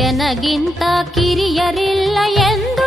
ಎನಗಿಂತ ಕಿರಿಯರಿಲ್ಲ ಎಂದು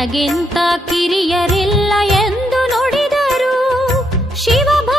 ನನಗಿಂತ ಕಿರಿಯರಿಲ್ಲ ಎಂದು ನೋಡಿದರು ಶಿವಭ